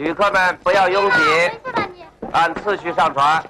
旅客们不要拥挤。按次序上船。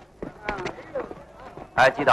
哎，记得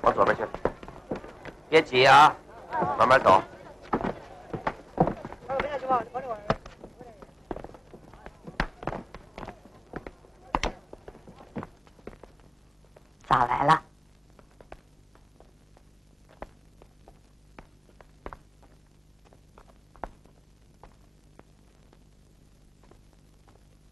往左边去，别挤啊，慢慢走。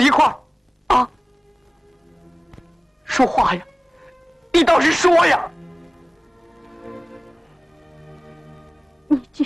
一块啊！说话呀，你倒是说呀！你就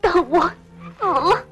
当我死了。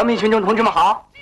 革命群众同志们好！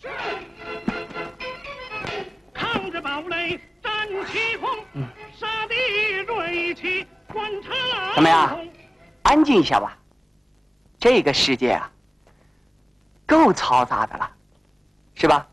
是。抗着堡垒战旗风，杀敌锐气观察。怎么样？安静一下吧。这个世界啊，够嘈杂的了，是吧？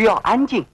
需要安静。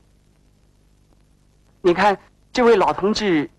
你看，这位老同志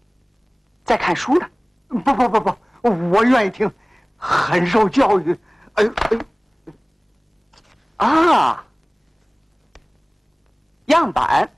在看书呢。不不不不，我愿意听，很受教育。哎呦哎呦，啊，样板，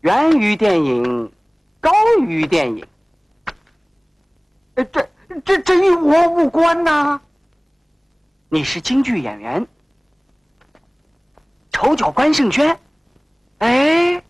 源于电影，高于电影。呃这这这与我无关呐。你是京剧演员，丑角关胜轩。哎，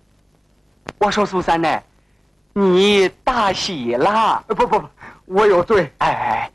我说苏三呢，你大喜了。不不不，我有罪。哎哎，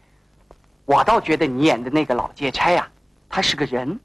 我倒觉得你演的那个老借差呀、他是个人。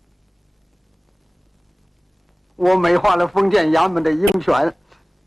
我美化了封建衙门的鹰犬，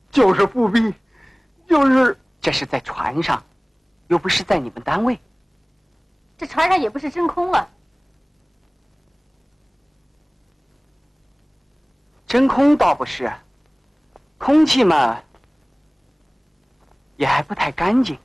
就是复辟，就是这是在船上，又不是在你们单位。这船上也不是真空啊。真空倒不是，空气嘛，也还不太干净。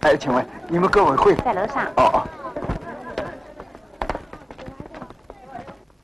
哎，请问你们革委会？在楼上。哦哦，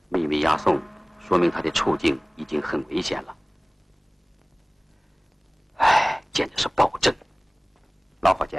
秘密押送，说明他的处境已经很危险了。哎，简直是暴政！老伙计，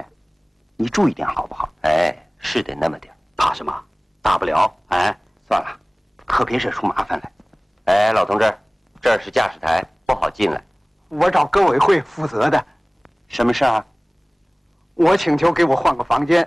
你注意点好不好？哎，是得那么点儿怕什么？大不了哎，算了，可别惹出麻烦来。哎，老同志，这儿是驾驶台，不好进来。我找革委会负责的，什么事啊？我请求给我换个房间，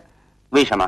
为什么？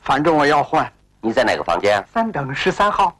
反正我要换你在哪个房间？三等十三号。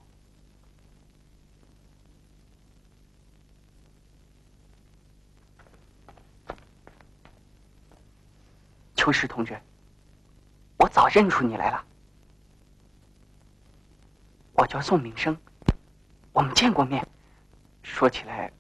邱氏同志，我早认出你来了。我叫宋明生，我们见过面。说起来，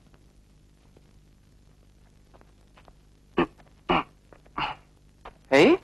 哎，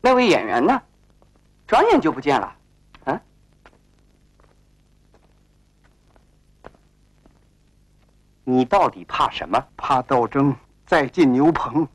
那位演员呢？转眼就不见了。啊？你到底怕什么？怕斗争，再进牛棚，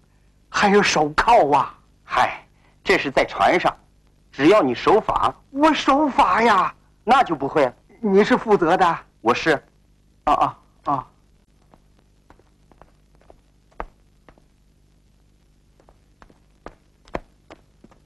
还有手铐啊！嗨，这是在船上，只要你守法，我守法呀！那就不会。你是负责的？我是。啊啊啊！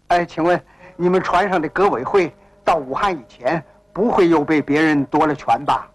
哎，请问你们船上的革委会到武汉以前，不会又被别人夺了权吧？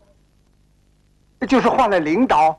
就是换了领导，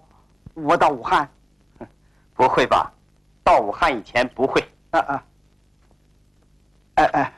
我到武汉，不会吧？到武汉以前不会。啊啊！哎哎，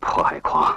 破坏狂！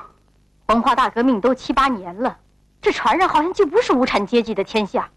文化大革命都七八年了，这船上好像就不是无产阶级的天下。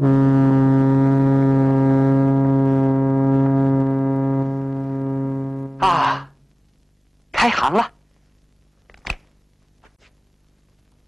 啊，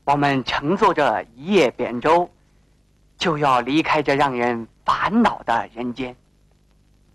我们乘坐着一叶扁舟，就要离开这让人烦恼的人间。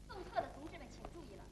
送客的同志们请注意了！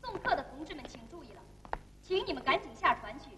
送客的同志们请注意了！请你们赶紧下船去，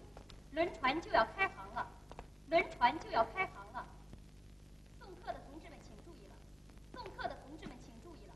轮船就要开航了，轮船就要开航了。送客的同志们请注意了！送客的同志们请注意了！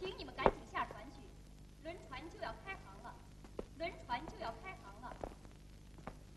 请你们赶紧下船去，轮船就要开航了，轮船就要开航了。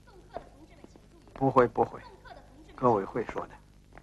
送客的同志们请注意了！不会不会，送客的同志们，革委会说的。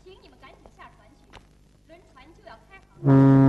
请你们赶紧下船去，轮船就要开航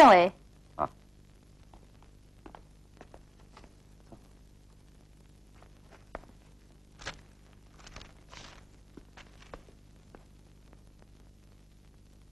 政委？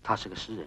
他是个诗人，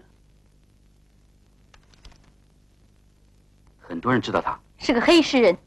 很多人知道他。是个黑诗人，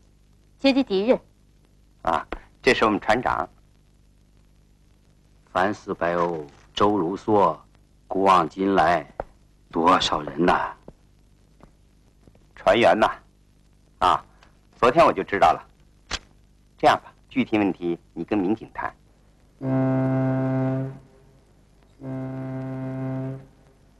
阶级敌人。啊，这是我们船长。凡斯白鸥，周如梭，古往今来，多少人呐！船员呐，啊，昨天我就知道了。这样吧，具体问题你跟民警谈。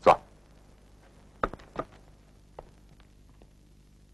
坐。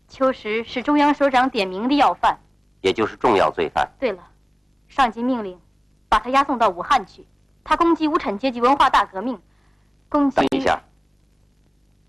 秋实是中央首长点名的要犯。也就是重要罪犯。对了，上级命令把他押送到武汉去。他攻击无产阶级文化大革命，攻击。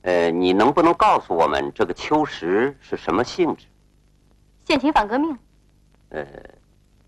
呃，你能不能告诉我们这个秋实是什么性质？现行反革命。呃，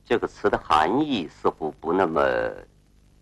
这个词的含义似乎不那么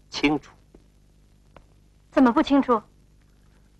清楚。怎么不清楚？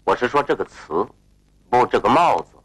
我是说这个词，不，这个帽子，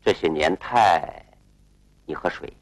这些年太，你喝水。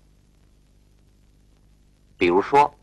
比如说，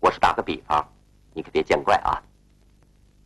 我是打个比方，你可别见怪啊。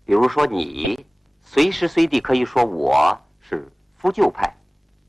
比如说，你随时随地可以说我是复旧派、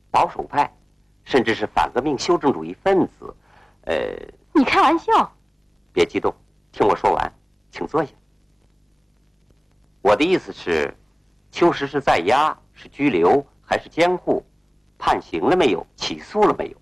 保守派，甚至是反革命修正主义分子。呃，你开玩笑？别激动，听我说完，请坐下。我的意思是，秋实是在押，是拘留，还是监护？判刑了没有？起诉了没有？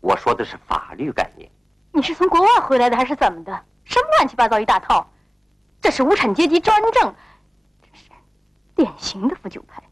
我说的是法律概念。你是从国外回来的还是怎么的？什么乱七八糟一大套？这是无产阶级专政，典型的复旧派。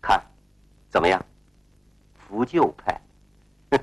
看，怎么样？复旧派。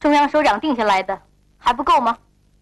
中央首长定下来的还不够吗？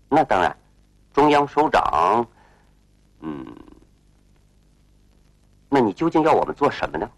那当然，中央首长，嗯，那你究竟要我们做什么呢？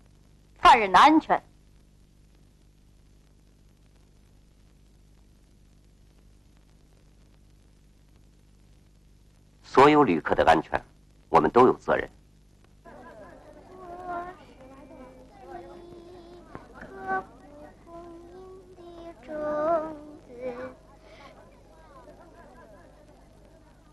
犯人的安全。所有旅客的安全，我们都有责任。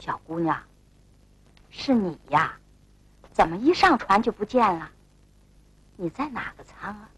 小姑娘，是你呀？怎么一上船就不见了？你在哪个舱啊？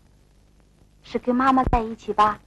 是跟妈妈在一起吧？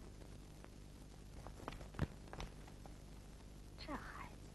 这孩子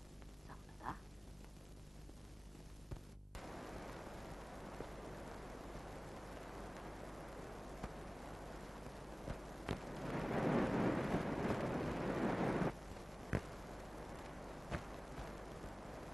怎么了？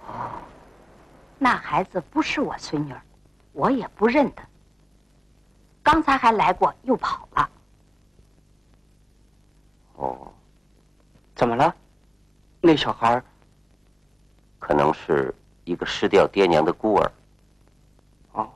哦，那孩子不是我孙女儿，我也不认得。刚才还来过，又跑了。哦，怎么了？那小孩儿可能是一个失掉爹娘的孤儿。哦，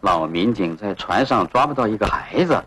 老民警在船上抓不到一个孩子，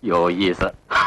有意思。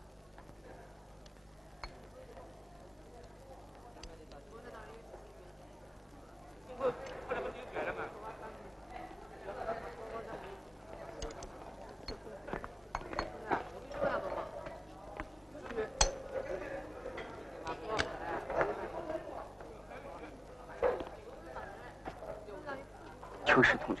秋实同志，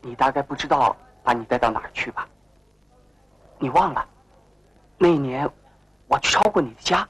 你大概不知道把你带到哪儿去吧？你忘了，那一年我去抄过你的家。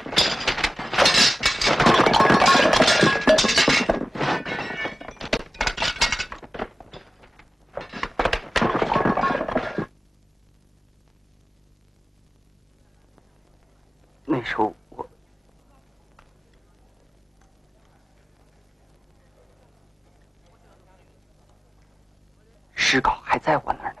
诗稿还在我那儿呢，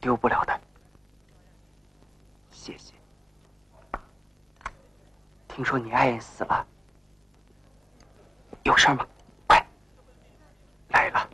丢不了的。谢谢。听说你爱人死了，有事吗？快，来了。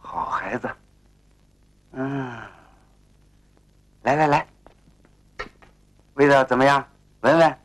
好孩子，嗯，来来来，味道怎么样？闻闻。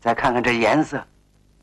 再看看这颜色，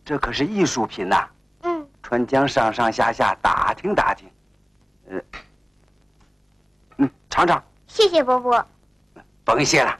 这可是艺术品呐、嗯，川江上上下下打听打听，呃，嗯，尝尝，谢谢伯伯。甭谢了。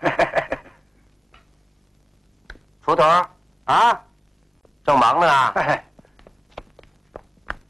锄头啊，正忙着呢。嘿嘿，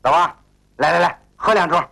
老王，来来来，喝两盅。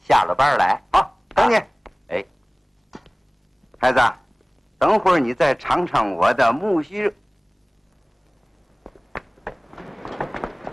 下了班儿来，好，等你。哎，孩子，等会儿你再尝尝我的木须肉。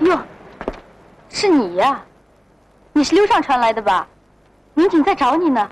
哟，是你呀、你是溜上船来的吧？民警在找你呢。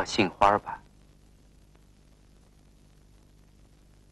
你叫杏花吧，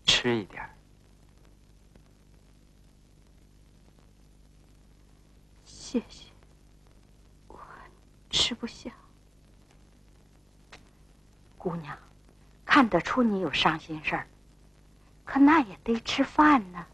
吃一点。谢谢，我吃不下。姑娘，看得出你有伤心事儿，可那也得吃饭呢。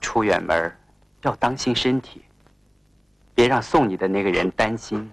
出远门要当心身体，别让送你的那个人担心。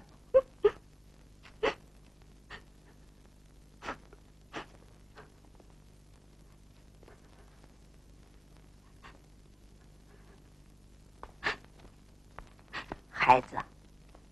孩子，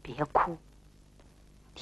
别哭。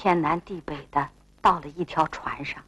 天南地北的到了一条船上，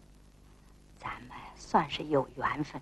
咱们算是有缘分。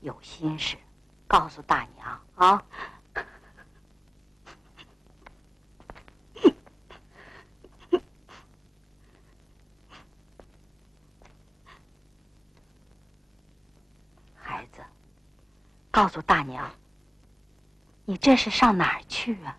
有心事，告诉大娘啊。孩子，告诉大娘，你这是上哪儿去啊？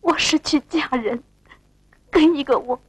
我是去嫁人，跟一个我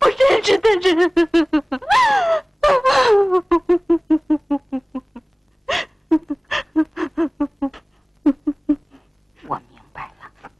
不认识的人。我明白了，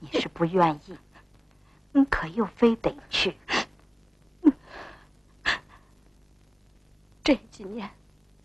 你是不愿意，可又非得去。这几年，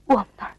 我们那儿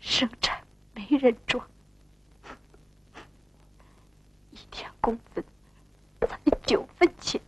生产没人赚。一天工分才九分钱，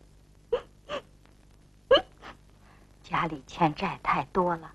家里欠债太多了，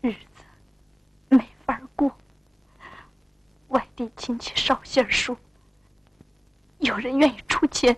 日子没法过。外地亲戚捎信儿说，有人愿意出钱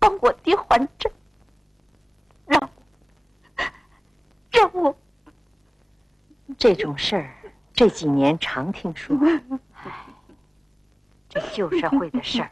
帮我爹还债，让我让我这种事儿这几年常听说。这旧社会的事儿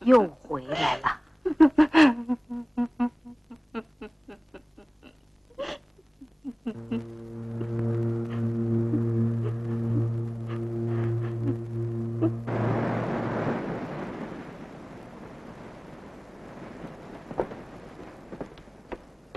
又回来了。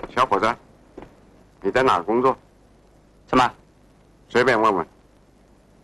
小伙子，你在哪儿工作？什么？随便问问。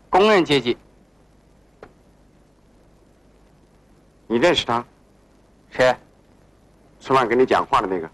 工人阶级。你认识他？谁？昨晚跟你讲话的那个。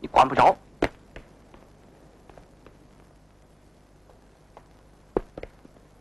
你管不着。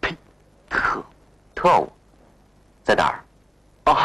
呸！特特务在哪儿？哦，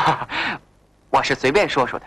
我是随便说说的。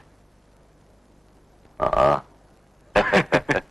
啊。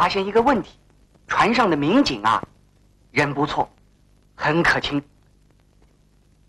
发现一个问题，船上的民警啊，人不错，很可亲。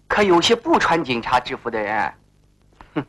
可有些不穿警察制服的人，哼，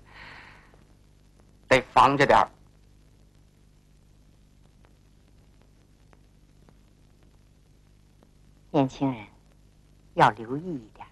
得防着点儿。年轻人要留意一点。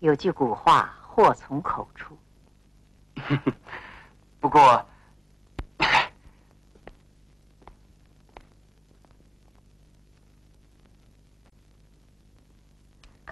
有句古话，祸从口出。不过，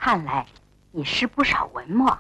看来你识不少文墨，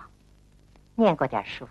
念过点书，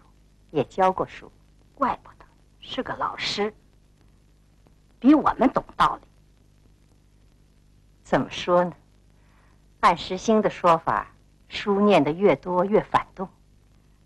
也教过书，怪不得是个老师，比我们懂道理。怎么说呢？按石兴的说法，书念得越多越反动。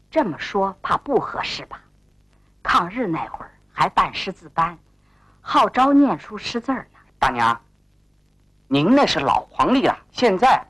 这么说怕不合适吧？抗日那会儿还办识字班，号召念书识字呢。大娘，您那是老黄历了，现在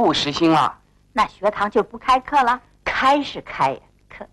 不实心了。那学堂就不开课了？开是开呀，可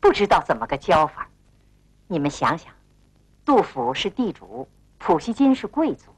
不知道怎么个教法。你们想想，杜甫是地主，普希金是贵族，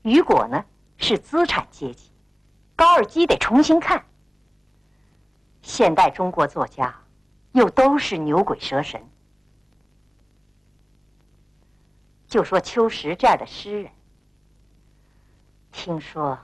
雨果呢是资产阶级，高尔基得重新看。现代中国作家又都是牛鬼蛇神。就说秋实这样的诗人，听说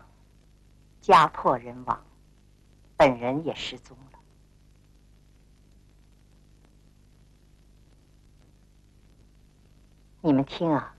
家破人亡，本人也失踪了。你们听啊，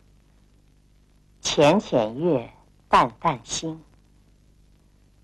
浅浅月，淡淡星，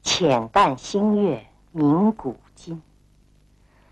浅淡星月明古今。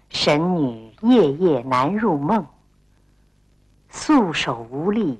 神女夜夜难入梦，素手无力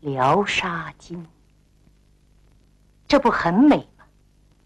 疗纱巾。这不很美？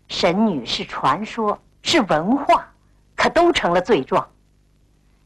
神女是传说，是文化，可都成了罪状。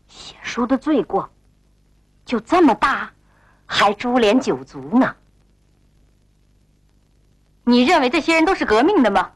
写书的罪过就这么大，还株连九族呢。你认为这些人都是革命的吗？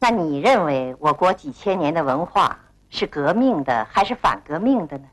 那你认为我国几千年的文化是革命的还是反革命的呢？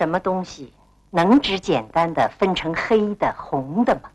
什么东西能只简单的分成黑的、红的吗？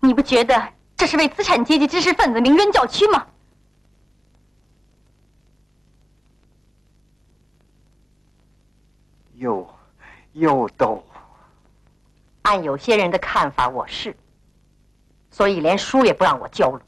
你不觉得这是为资产阶级知识分子鸣冤叫屈吗？又又逗。按有些人的看法，我是，所以连书也不让我教了。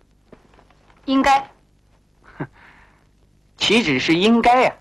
应该，岂止是应该呀，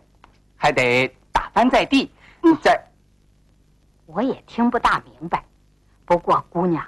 还得打翻在地。在，我也听不大明白。不过姑娘，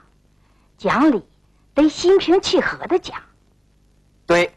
讲理得心平气和的讲。对。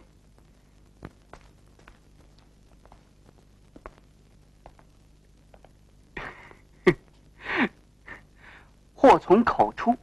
祸从口出。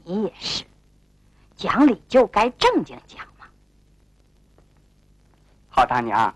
你也是，讲理就该正经讲嘛。好大娘，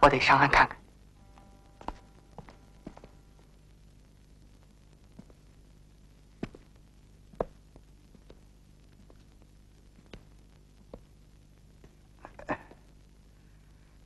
我得上岸看看。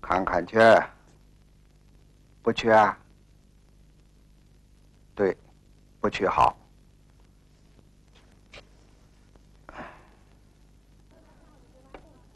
看看去。不去啊？对不去好。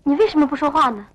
你为什么不说话呢？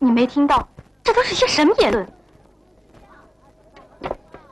你没听到？这都是些什么言论？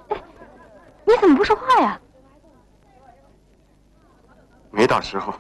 哎，你怎么不说话呀？没到时候。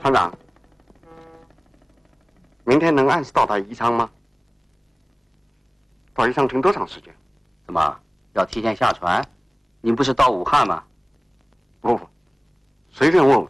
团长，明天能按时到达宜昌吗？到宜昌停多长时间？怎么要提前下船？您不是到武汉吗？不不，随便问问。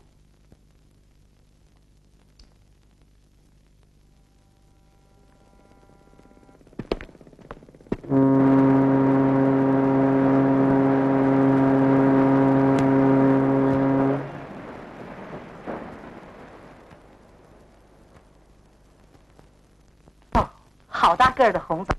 哦，好大个儿的红枣，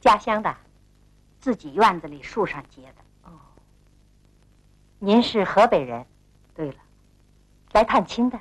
家乡的。自己院子里树上结的。哦，您是河北人？对了，来探亲的。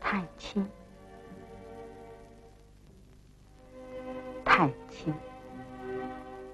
探亲，探亲，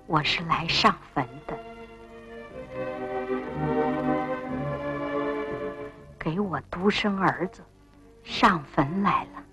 我是来上独生儿子上坟来了。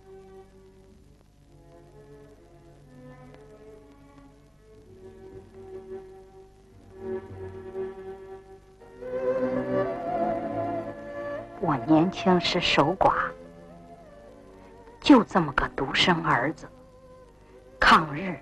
我年轻时守寡，就这么个独生儿子。抗日，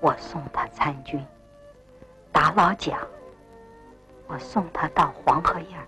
我送他参军；打老蒋，我送他到黄河沿。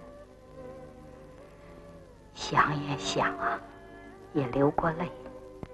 想也想啊，也流过泪，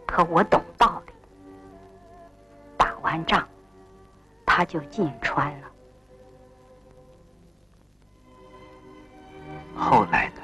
可我懂道理。打完仗，他就进川了。后来呢，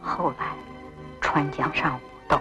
后来，川江上武斗，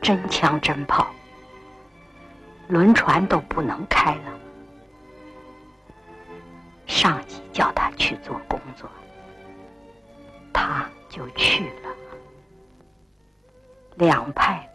真枪真炮，轮船都不能开了。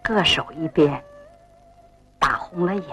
各守一边，打红了眼，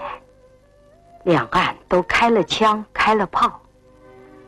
两岸都开了枪，开了炮，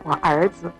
我儿子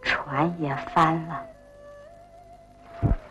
船也翻了，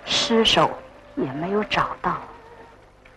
尸首也没有找到，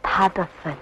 他的坟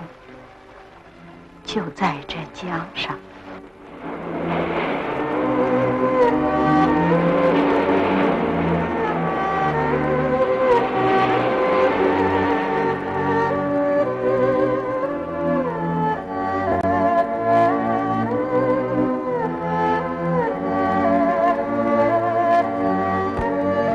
就在这江上。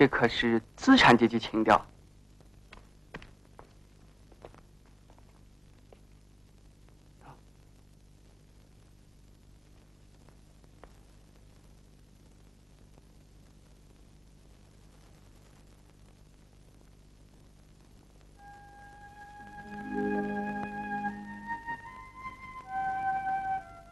这可是资产阶级情调。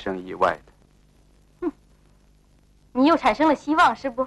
生意外的。哼你又产生了希望，是不？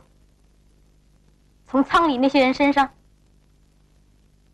从仓里那些人身上，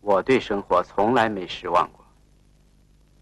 我对生活从来没失望过。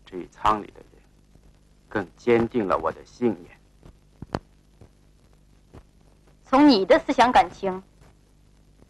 至于仓里的人，更坚定了我的信念。从你的思想感情，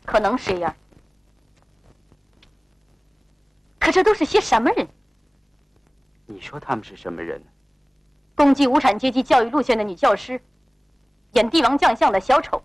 可能是这样。可这都是些什么人？你说他们是什么人？攻击无产阶级教育路线的女教师，演帝王将相的小丑，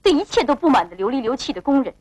对一切都不满的流里流气的工人，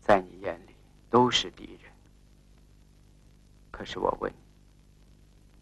在你眼里都是敌人。可是我问你，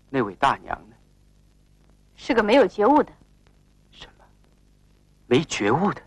那位大娘呢？是个没有觉悟的。什么？没觉悟的？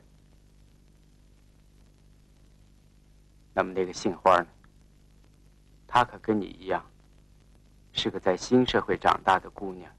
那么那个杏花呢？她可跟你一样，是个在新社会长大的姑娘。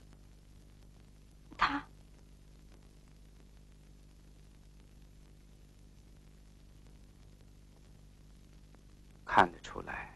看得出来，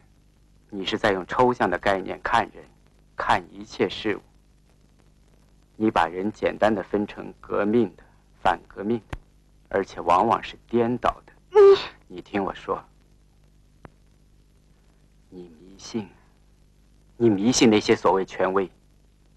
你是在用抽象的概念看人，看一切事物。你把人简单的分成革命的、反革命的，而且往往是颠倒的。你你听我说，你迷信，你迷信那些所谓权威，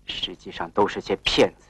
实际上都是些骗子。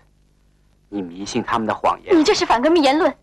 你迷信他们的谎言。你这是反革命言论。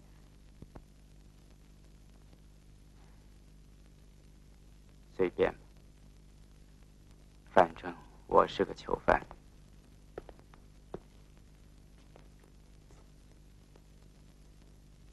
随便吧，反正我是个囚犯。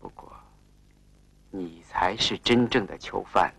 不过，你才是真正的囚犯。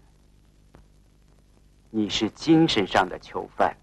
你是精神上的囚犯。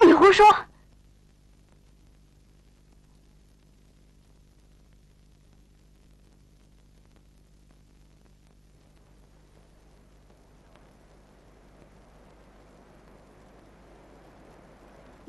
你胡说！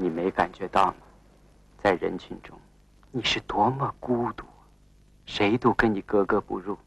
你没感觉到吗？在人群中，你是多么孤独，谁都跟你格格不入。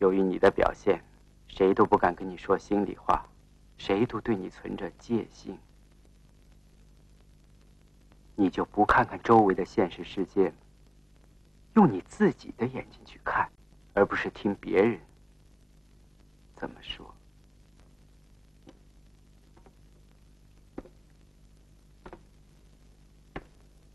由于你的表现，谁都不敢跟你说心里话，谁都对你存着戒心。你就不看看周围的现实世界吗？用你自己的眼睛去看，而不是听别人怎么说。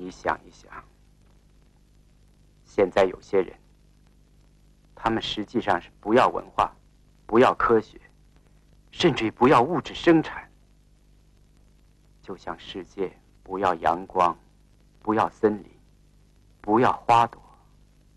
你想一想，现在有些人，他们实际上是不要文化，不要科学，甚至于不要物质生产，就像世界不要阳光，不要森林，不要花朵，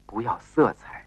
不要色彩，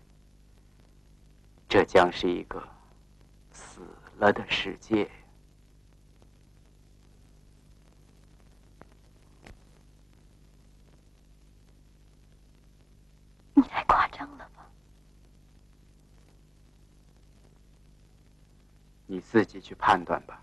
这将是一个死了的世界。你太夸张了吧？你自己去判断吧，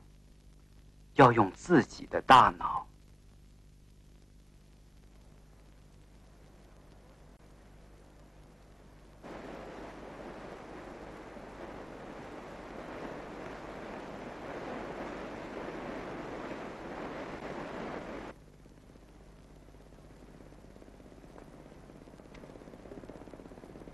要用自己的大脑。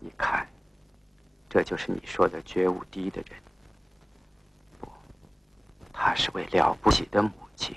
你看，这就是你说的觉悟低的人。不，她是位了不起的母亲。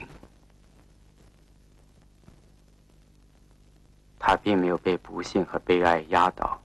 她并没有被不幸和悲哀压倒，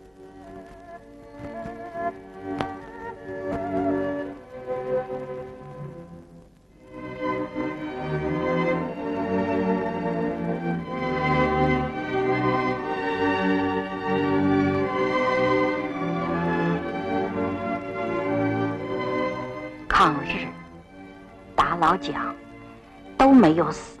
没有死，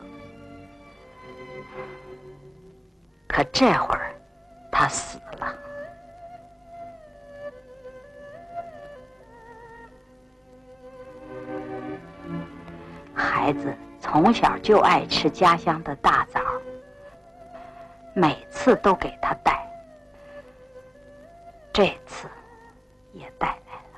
可这会儿他死了。孩子从小就爱吃家乡的大枣，每次都给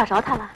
找着他了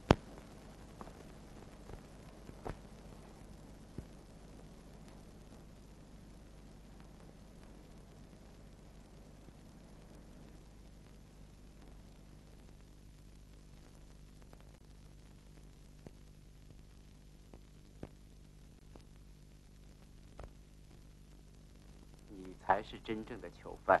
你才是真正的囚犯，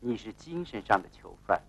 你是精神上的囚犯。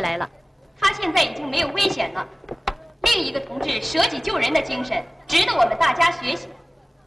起来了，他现在已经没有危险了。另一个同志舍己救人的精神，值得我们大家学习。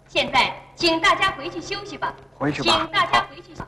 现在，请大家回去休息吧。回去吧请大家回去吧。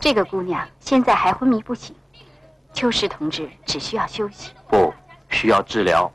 这个姑娘现在还昏迷不醒，秋实同志只需要休息。不需要治疗。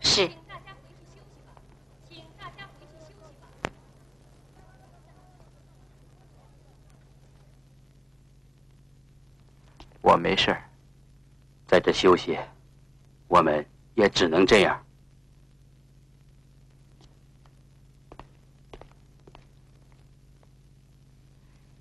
是。我没事儿，在这休息，我们也只能这样。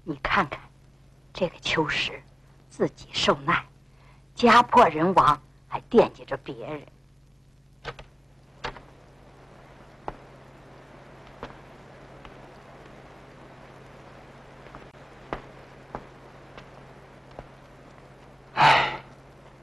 你看看，这个秋实，自己受难，家破人亡，还惦记着别人。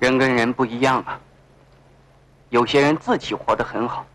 人跟人不一样啊。有些人自己活得很好，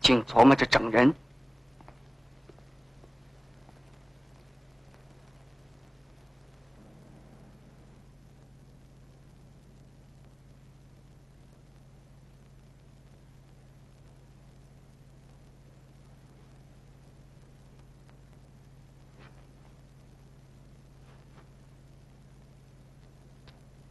净琢磨着整人。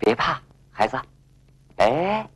别怕，孩子。哎，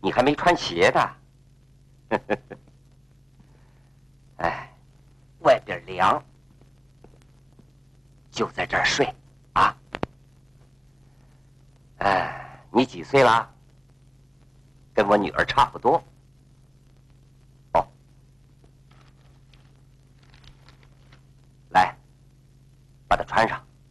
你还没穿鞋的。哎，外边凉，就在这儿睡啊。哎，你几岁了？跟我女儿差不多。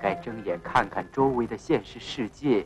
该睁眼看看周围的现实世界。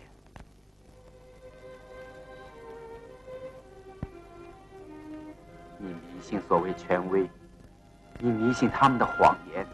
你迷信所谓权威，你迷信他们的谎言。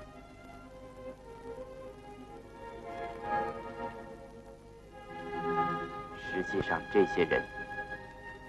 实际上，这些人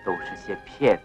都是些骗子，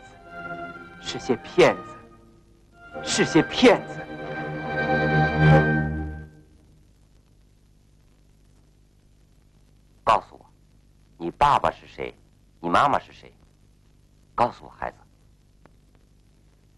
是些骗子，是些骗子。爸是谁？你妈妈是谁？告诉我，孩子。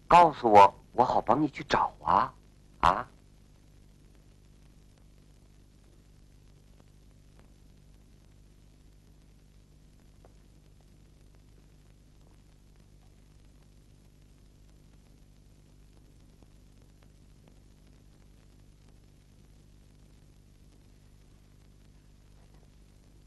告诉我，我好帮你去找！啊！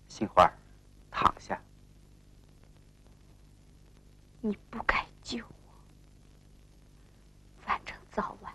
杏花，躺下。你不该救我，反正早晚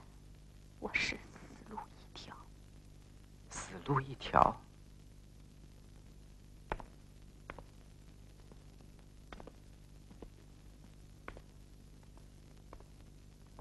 我是死路一条。死路一条。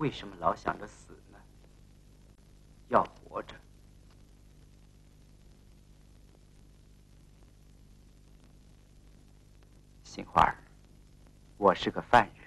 为什么老想着死呢？要活着。杏花儿，我是个犯人，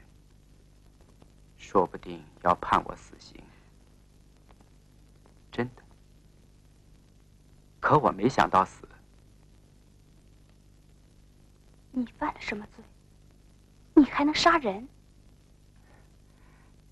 说不定要判我死刑。真的。可我没想到死。你犯了什么罪？你还能杀人？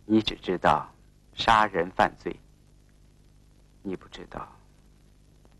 你只知道杀人犯罪，你不知道，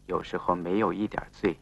有时候没有一点罪，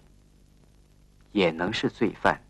也能是罪犯。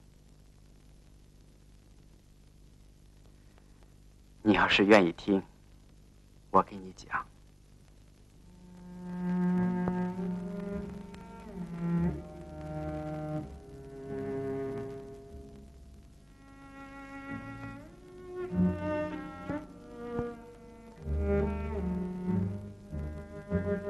你要是愿意听，我给你讲。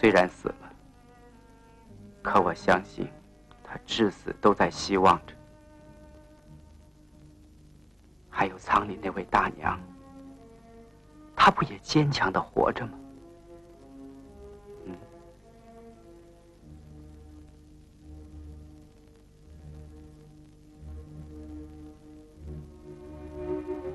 虽然死了，可我相信，他至死都在希望着。还有仓里那位大娘，她不也坚强的活着吗？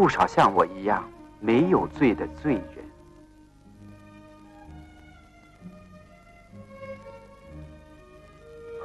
不少像我一样没有罪的罪人。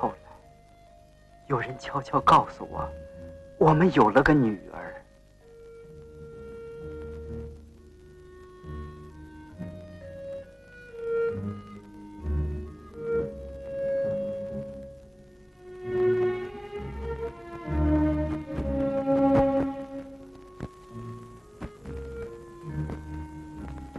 后来，有人悄悄告诉我，我们有了个女儿。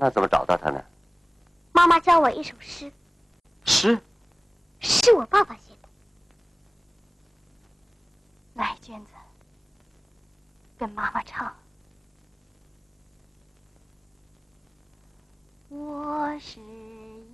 那怎么找到他呢？妈妈教我一首诗，诗是我爸爸写的。来，娟子，跟妈妈唱。我是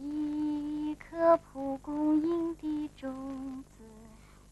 一颗蒲公英的种子，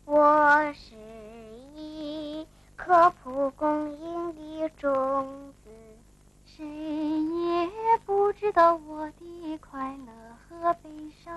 我是一颗蒲公英的种子，谁也不知道我的快乐和悲伤。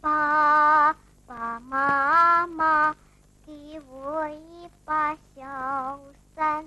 爸爸妈妈给我一把小伞，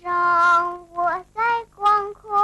让我在广阔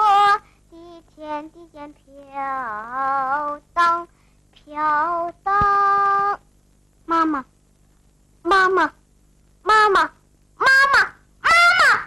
的天地间飘荡，飘荡。妈妈，妈妈，妈妈，妈妈，妈妈。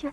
小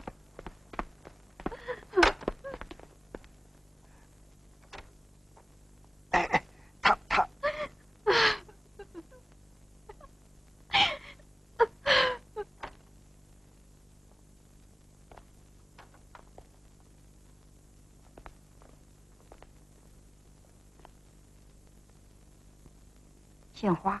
杏花，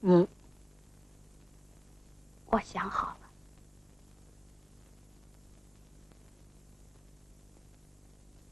你我想好了，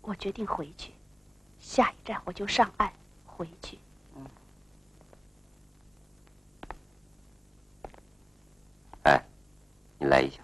我决定回去，下一站我就上岸回去。哎，你来一下。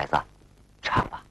孩子，唱吧。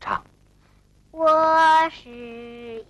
唱。我是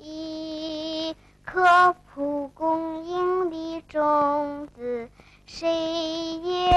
一颗蒲公英的种子，谁也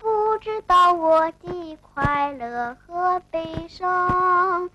不知道我的快乐和悲伤。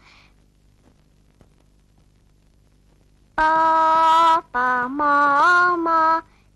爸爸妈妈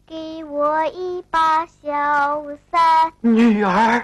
给我一把小伞，女儿。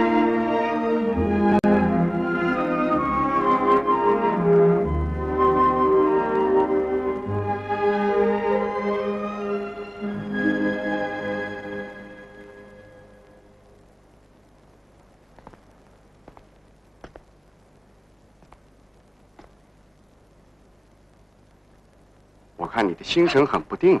看你的心神很不定，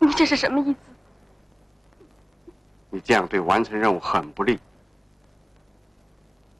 你这是什么意思？你这样对完成任务很不利。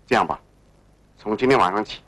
这样吧，从今天晚上起，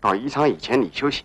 到宜昌以前你休息，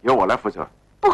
由我来负责。不，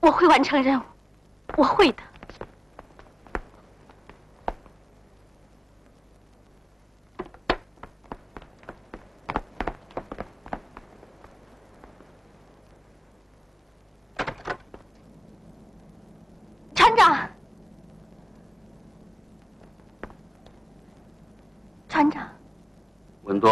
我会完成任务，我会的。船长，船长，稳多，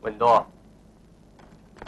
稳多。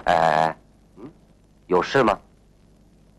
哎，嗯，有事吗？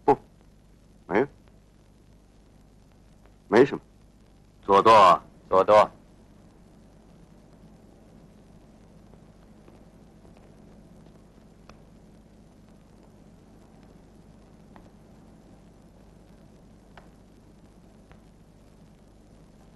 不没有，没什么。左舵，左舵。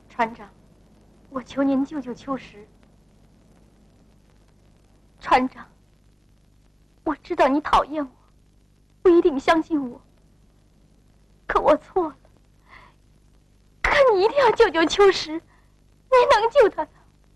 船长，我求您救救秋实。船长，我知道你讨厌我，不一定相信我，可我错了。可你一定要救救秋实，你能救他，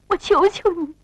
我求求你，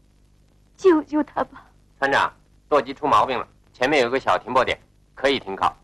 救救他吧。团长，舵机出毛病了，前面有个小停泊点，可以停靠。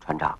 船长，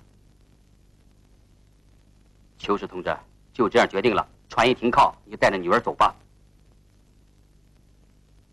邱氏同志，就这样决定了，船一停靠，你就带着女儿走吧。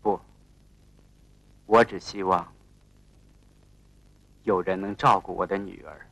不，我只希望有人能照顾我的女儿。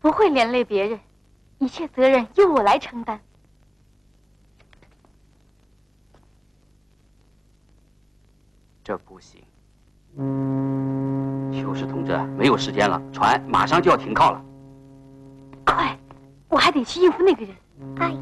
不会连累别人，一切责任由我来承担。这不行。邱氏同志，没有时间了，船马上就要停靠了。快，我还得去应付那个人。阿姨，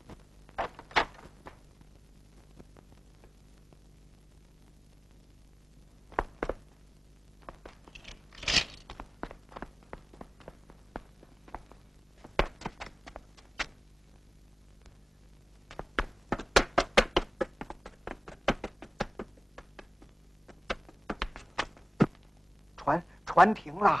关停了，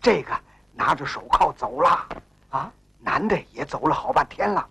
这个拿着手铐走了，啊，男的也走了好半天了。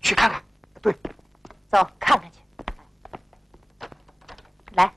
去看看，对，走，看看去。来，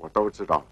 我都知道了。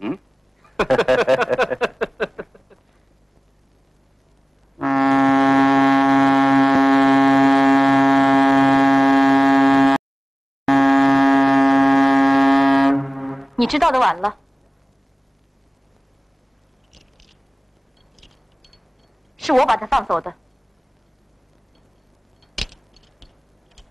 嗯，知道的晚了，是我把他放走的。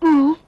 你？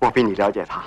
我比你了解他，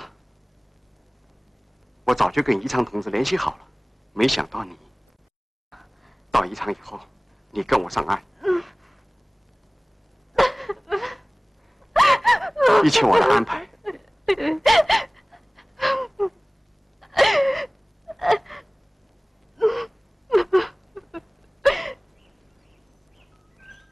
我早就跟宜昌同志联系好了，没想到你到宜昌以后，你跟我上岸，一切我来安排。